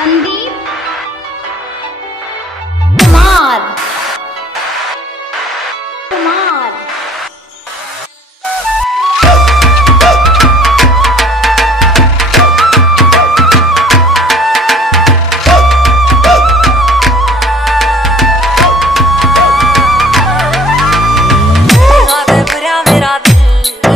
Sandeep.